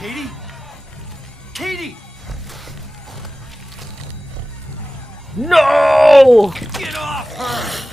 Katie? Katie! No! Get off her!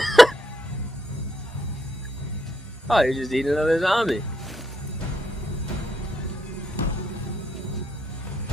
Oh, you just eat another zombie.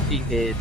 He did.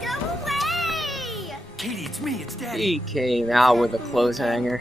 Go away! Katie, it's me, it's Daddy. He came out with a clothes hanger.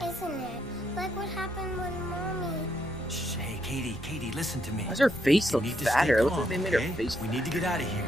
Katie, Katie, listen to me. Why's her face You look fatter? It looks like they made okay? her face We need to get out of here.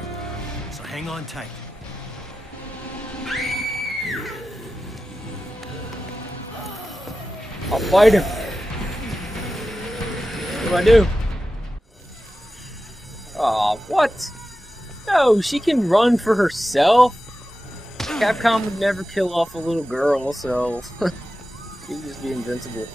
So hang on tight. I'll fight him. What do I do? Aw, what? No, she can run for herself. Capcom would never kill off a little girl, so she'd just be invincible.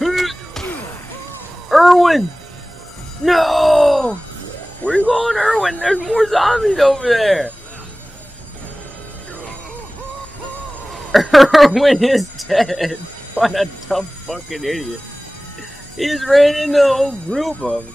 Erwin! No! Where you going, Erwin? There's more zombies over there! Erwin is dead! What a dumb fucking idiot. He just ran into a whole group of them.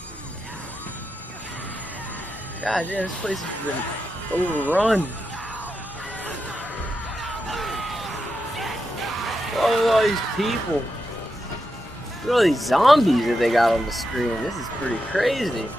God damn, this place has been overrun. All these people. Look at all these zombies that they got on the screen. This is pretty crazy.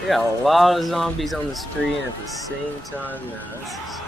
They got a lot of zombies on the screen at the same time. Now, this is,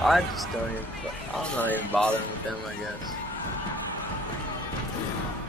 I just don't even. I'm not even bothering with them. I guess.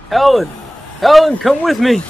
Helen, Helen, come with me.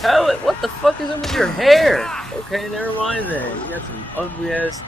Helen, what the fuck is up with your hair? Okay, never mind then. You got some ugly ass.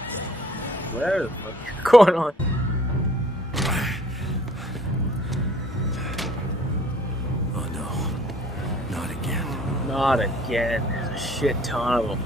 Whatever the fuck is going on. Not again. There's a shit ton of them.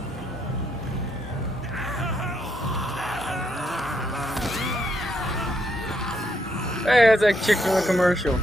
Hey, that's that chick from the commercial.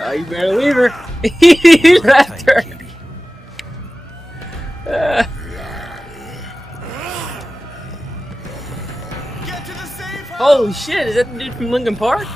Oh, you better leave her. he left her. Katie. Uh, Get to the safe house! holy shit, is that the dude from Linkin Park?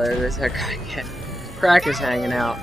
Oh, there goes that guy again. Crack is hanging out.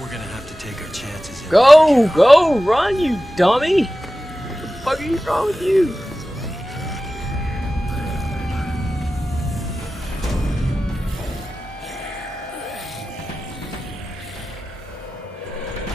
We're gonna have to take our chances. Go, go, run, you dummy! What the fuck is wrong with you?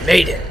Made it.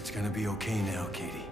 It's gonna be okay now, Katie.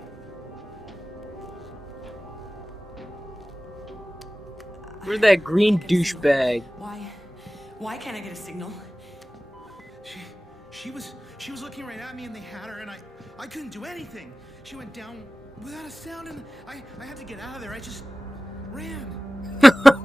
Where's that green douchebag? Why? Why can't I get a signal? She, she was, she was looking right at me, and they had her, and I, I couldn't do anything. She went down without a sound, and I, I had to get out of there. I just ran.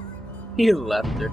He left her.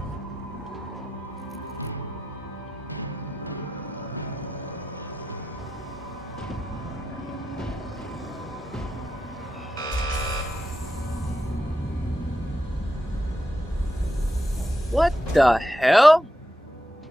The hell?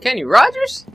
Kenny Rogers?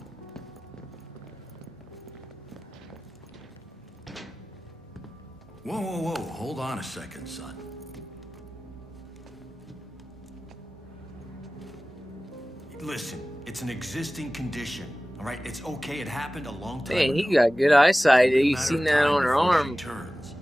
Whoa, whoa, whoa, hold on a second, son. Listen, it's an existing condition. All right, it's okay. It happened a long time Man, ago. he got good eyesight. You seen that on her arm. Turns.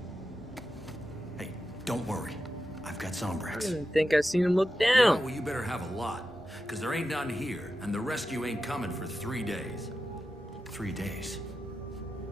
Hey, don't worry. I've got I didn't think I seen him look Yeah, down. well, you better have a lot. Because there ain't none here, and the rescue ain't coming for three days. Three days.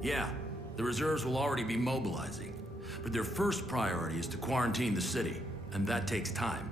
Yeah, the reserves will already be mobilizing. But their first priority is to quarantine the city, and that takes time.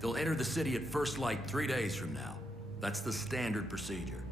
They'll enter the city at first light three days from now. That's the standard procedure.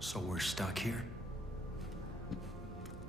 So we're stuck here?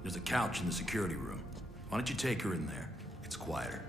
There's a couch in the security room. Why don't you take her in there? It's quieter.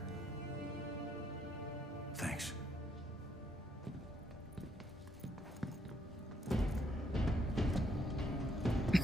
Thanks.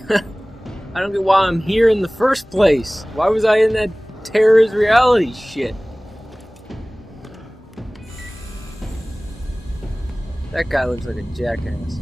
I don't get why I'm here in the first place. Why was I in that Terror is Reality shit? That guy looks like a jackass.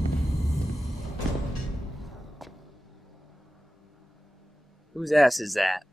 Whose ass is that?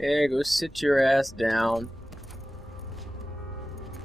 Yeah, go sit your ass down.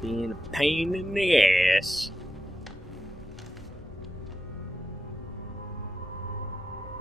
Being a pain in the ass.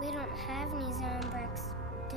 We don't have any Zombrex, do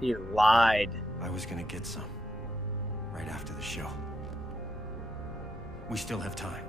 we? You lied. I was gonna get some. Right after the show. We still have time.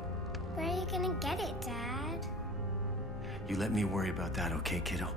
Where are you gonna get it, Dad? You let me worry about that, okay, kiddo?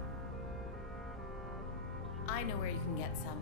I know where you can get some.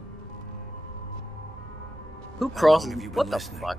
Who How crossed? long have you been What the listening? fuck?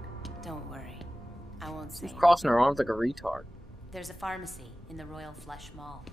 Don't worry. I won't say. Who's crossing her arms like a retard? There's a pharmacy in the Royal Flush Mall.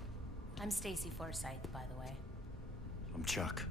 I'm Stacey Forsythe, by the way. I'm Chuck.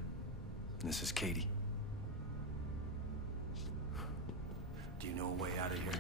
This is Katie. Do you know a way out of here?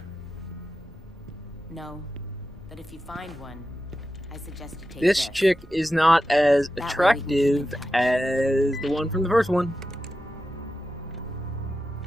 No, but if you find one, I suggest you take This this. chick is not as That way we can keep in attractive as the one from the first one.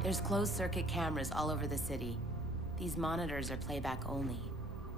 There's closed circuit cameras all over the city. These monitors are playback only,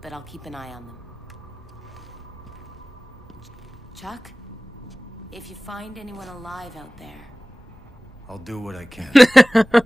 but I'll keep an eye on them. Chuck, if you find anyone alive out there, I'll do what I can.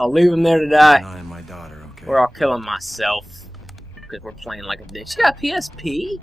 I'll leave him there to die, an eye on my daughter, okay? or I'll kill him myself. Because we're playing like a dick. She got PSP?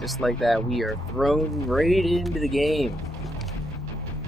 Just like that, we are thrown right into the game.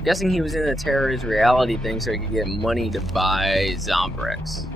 Guessing he was in the Terror is Reality thing so he could get money to buy Zombrex.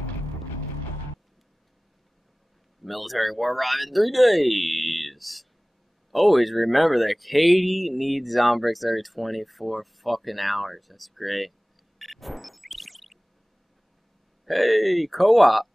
Military war arrive in three days. Always remember that Katie needs Zombrex every 24 fucking hours. That's great. Hey, co-op.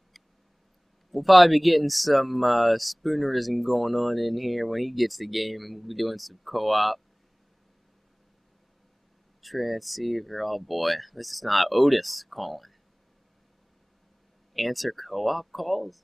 We'll probably be getting some uh, spoonerism going on in here when he gets the game. And we'll be doing some co-op. Transceiver, oh boy. This is not Otis calling. Answer co-op calls?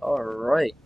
Alright.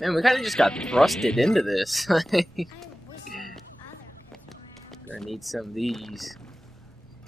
Man, we kind of just got thrusted into this. Gonna need some of these.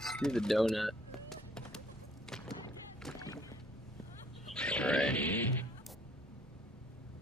Screw the donut. Alright.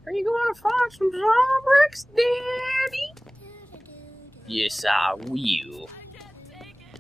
Are you going to find some Zombrex, Daddy? Yes, I will.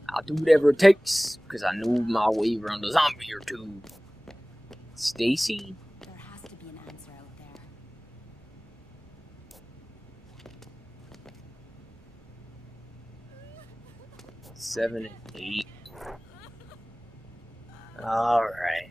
I'll do whatever it takes, because I know my way around a zombie or two. Stacey? there has to be an answer out there. seven, and eight. Alright.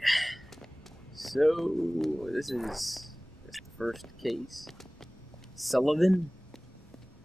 So, this is this the first case. Sullivan?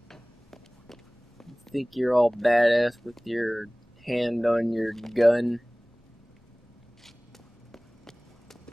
You think you're all badass with your hand on your gun?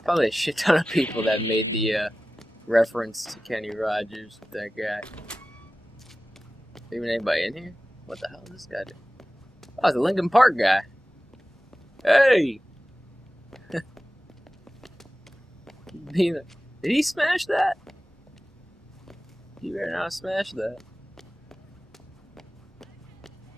Probably a shit ton of people that made the uh, reference to Kenny Rogers that guy. Even anybody in here? What the hell is this guy doing? Oh, it's the Linkin Park guy. Hey! Being a- Did he smash that? You better not smash that.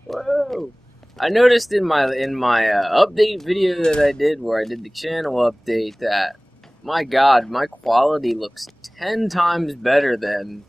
Whoa! I noticed in my in my uh, update video that I did, where I did the channel update, that my God, my quality looks ten times better than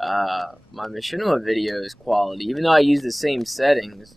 uh, my Machinima videos quality, even though I use the same settings.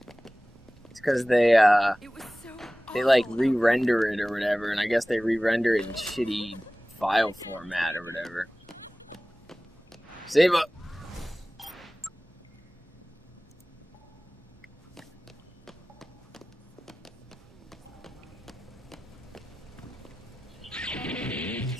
It's because they uh, so they like re-render it or whatever, and I guess they re-render it in shitty file format or whatever. Save up.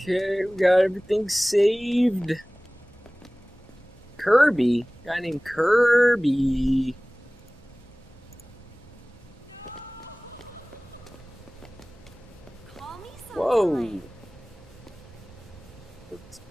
Okay, we got everything saved. Kirby, guy named Kirby. Call me Whoa. sometime.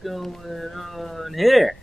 going on here?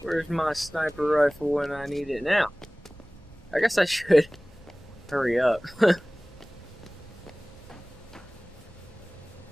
Where's my sniper rifle when I need it now? I guess I should hurry up. I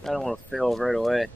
don't want to fail right away.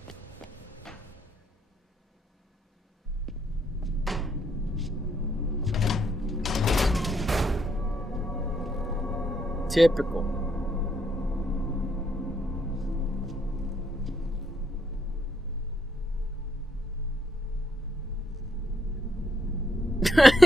Typical.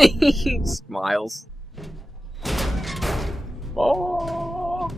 He smiles. Oh!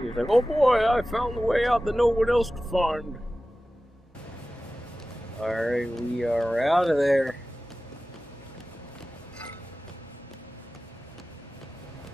He's like, oh boy, I found the way out that no one else could find. Alright, we are out of there.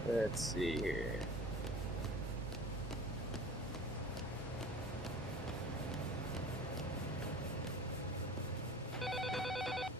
Let's see here.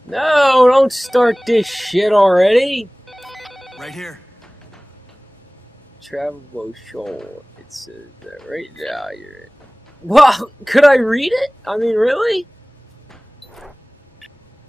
No, don't start this shit already. Right here. Travel Shoal. It says that right now you're in. Wow, could I read it? I mean, really?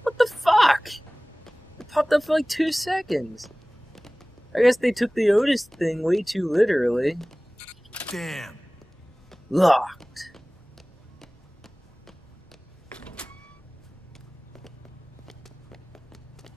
What the fuck? It popped up for like two seconds. I guess they took the Otis thing way too literally. Damn. Locked.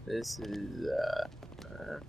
This is, uh, uh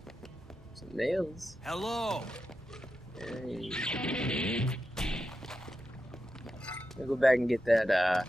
some nails. Hello. Hey. Let me go back and get that, uh,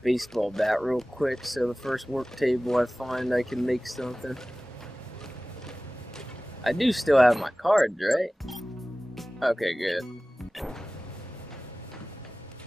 baseball bat real quick so the first work table I find I can make something. I do still have my cards, right? Okay, good.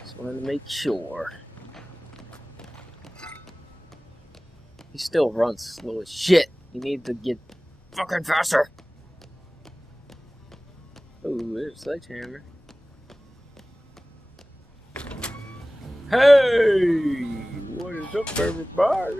Just wanted to make sure. He still runs slow as shit. You need to get fucking faster. Oh, there's a sledgehammer. Hey! What is up, everybody?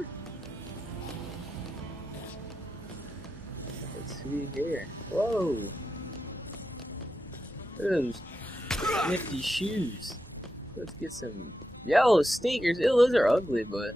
Let's see here. Whoa! Those nifty shoes. Let's get some yellow sneakers. Ew, those are ugly, but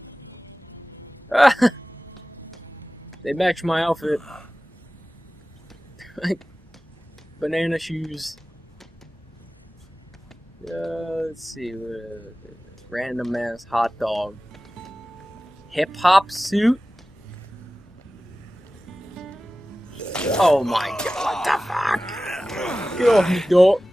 they match my outfit. like banana shoes. Uh, let's see. Uh, random ass hot dog. Hip hop suit. Oh my god! What the fuck? Get off me, dog.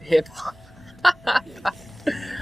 Hip hop.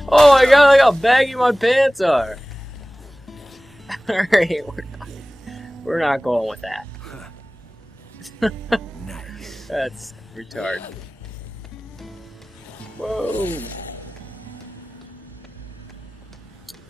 oh my god! Look how baggy my pants are. Alright, we're not, we're not going with that. Nice. That's retarded. Whoa.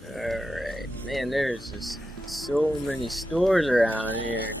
Alright, man, there's just so many stores around here.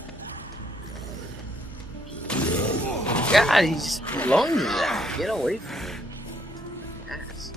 God, he's lunges at Get away from me. Ass.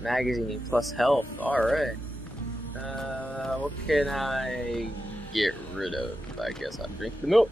Magazine plus health. Alright. Uh, what can I get rid of? I guess I'll drink the milk.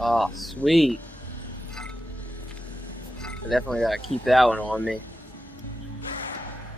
Oh, sweet. I definitely gotta keep that one on me.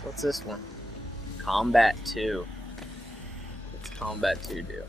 What's this one? Combat 2. What's Combat 2 do?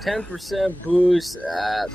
10% boost. Uh,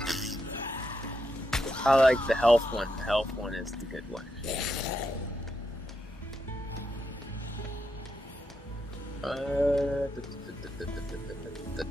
I like the health one. The health one is the good one.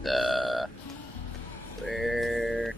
Uh, where,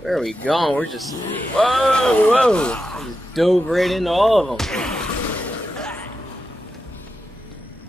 where are we going? We're just, whoa, whoa! I just dove right into all of them.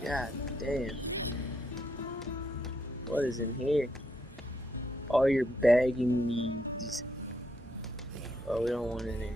God damn. What is in here? All your bagging needs. Oh, we don't want any.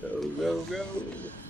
Go, go, go.